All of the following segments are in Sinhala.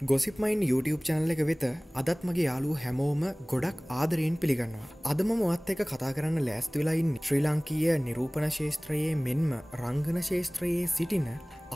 ගොසිප්මයින් YouTube චැනල එක වෙත අදත් මගේ යාලු හැමෝම ගොඩක් ආදරයෙන් පිළිගන්නවා. අදම මොත් එක කතා කරන්න ලෑස්තු වෙලායින් ශ්‍රී ලංකීය නිරූපණ ශේත්‍රයේ මෙන්ම රංගන ශේත්‍රයේ සිටින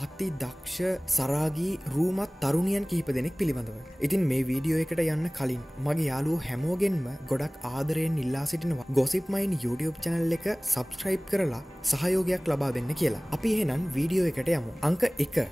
අති දක්ෂ සරාගී රූමත් තරුණියන් කීප දෙනෙක් පිළිබඳව. ඉතින් මේ වීඩියෝ එකට යන්න කලින් මගේ යාලුව හැමෝගෙන්ම ගොඩක් ආදරයෙන් ඉල්ලා සිටිනවා ගොසිප්මයින් YouTube චැනල් එක සබස්ක්‍රයිබ් කරලා සහයෝගයක් ලබා දෙන්න කියලා. අපි එහෙනම් වීඩියෝ එකට යමු. අංක එක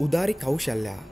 උදාරි කෞශල්ලයා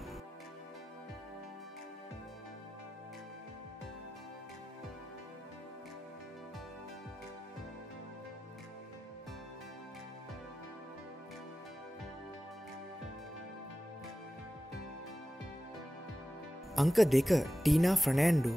අංක දෙක ටීනා ෆ්‍රනෑන්ඩු.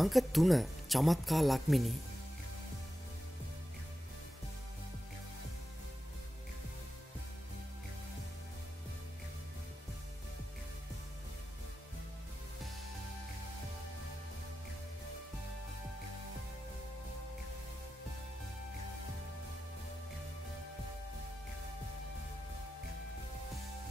අංක තුන චමත්කා ලක්මිනි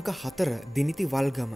අංක හතර දිනිති වල්ගම.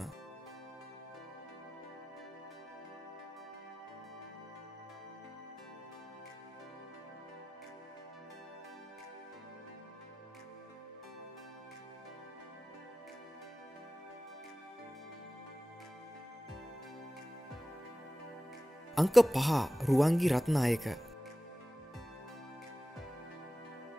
අංක පහ රුවන්ගි රත්නායක.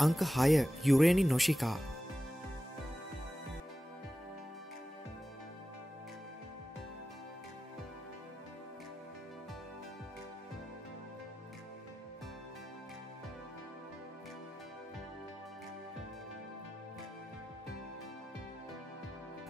අංක හය යුරේනි නොෂිකා.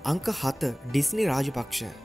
අංක හත ඩිස්නි රාජපක්ෂ.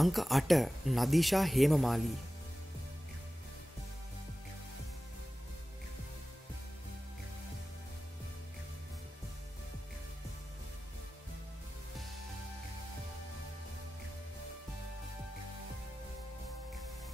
අංක අට නදීශා හේමමාලී.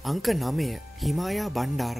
අංක නමය හිමායා බණ්ඩාර.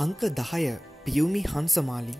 අංක දහය පියුමි හන්සමාලි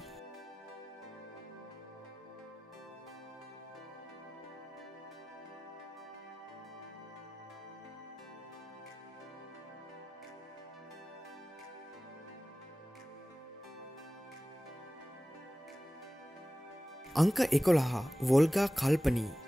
අංක එකොළහා වොල්ගා කල්පනී.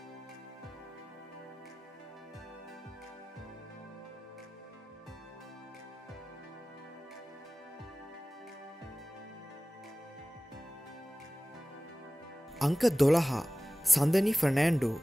අංක දොළහා සඳනි ෆනෑන්ඩෝ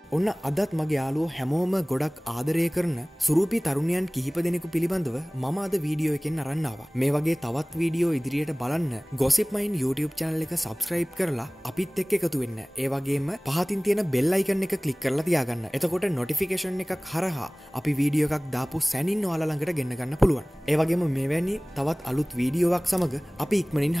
ඔන්න අදත් මගේ යාලුව හැමෝම ගොඩක් ආදරය කරන සුරූපි තරුණයන් කිහිප දෙනෙකු පිළිබඳව මම අද වීඩියෝ එකෙන් අරන්නාව මේ වගේ තවත් වීඩියෝ ඉදිරියට බලන්න ගොසිප්මයින් YouTube චැනල එක සබස්ක්‍රයිබ් කරලා අපිත් එක් එකතු වෙන්න. ඒවගේම පහතින් තියෙන බෙල්ලයිකන්න එක කලික් කරලා තියාගන්න. එතකොට නොටිෆිකේෂන් එකක් හරහා අපි වීඩියෝ එකක් දාපු සැනින් වාලළඟට ගෙන්න්න ගන්න පුළුවන්. ඒවගේම මෙවැනි තවත් අලුත් වීඩියෝවක් සමඟ අපි ඉක්මනින්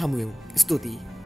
හමුවමු ස්තුතියි.